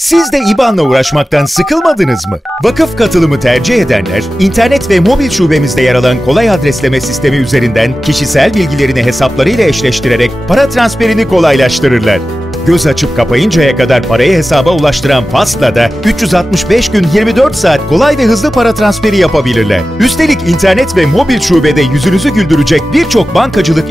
Siz de IBAN'la uğraşmaktan sıkılmadınız mı? Vakıf katılımı tercih edenler, internet ve mobil şubemizde yer alan kolay adresleme sistemi üzerinden kişisel bilgilerini hesaplarıyla eşleştirerek para transferini kolaylaştırırlar. Göz açıp kapayıncaya kadar parayı hesaba ulaştıran Fast'la da 365 gün 24 saat kolay ve hızlı para transferi yapabilirler. Üstelik internet ve mobil şubede yüzünüzü güldürecek birçok bankacılık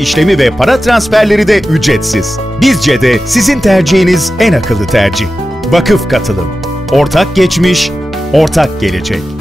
işlemi ve para transferleri de ücretsiz. Bizce de sizin tercihiniz en akıllı tercih. Vakıf katılım. Ortak geçmiş, ortak gelecek.